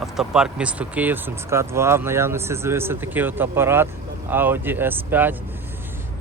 Автопарк місто Київ, Сумська 2. В наявності з'явився такий от апарат Audi S5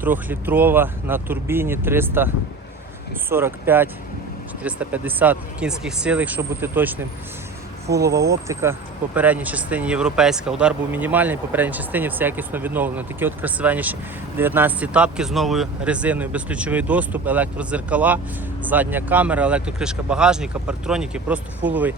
трьохлітрова на турбіні 345 350 кінських сил, якщо бути точним. Фулова оптика, в попередній частині європейська. Удар був мінімальний, в попередній частині все якісно відновлено. Такі от красивенніші 19 тапки з новою резиною, безключовий доступ, електрозеркала, задня камера, електрокришка багажника, партроніки, просто фуловий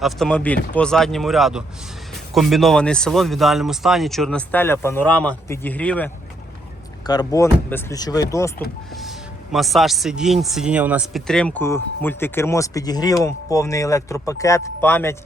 автомобіль по задньому ряду. Комбінований салон в ідеальному стані, чорна стеля, панорама, підігріви, карбон, безключовий доступ, масаж сидінь, сидіння у нас з підтримкою, мультикермо з підігрівом, повний електропакет, пам'ять,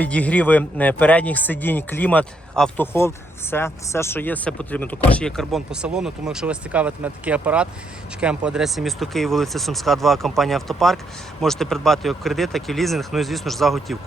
підігріви е, передніх сидінь, клімат, автохолд, все, все, що є, все потрібно. Також є карбон по салону, тому якщо вас цікавитиме такий апарат, чекаємо по адресі місто Київ, вулиця Сумська, 2, компанія Автопарк. Можете придбати його кредит, так і лізинг, ну і звісно ж за готівку.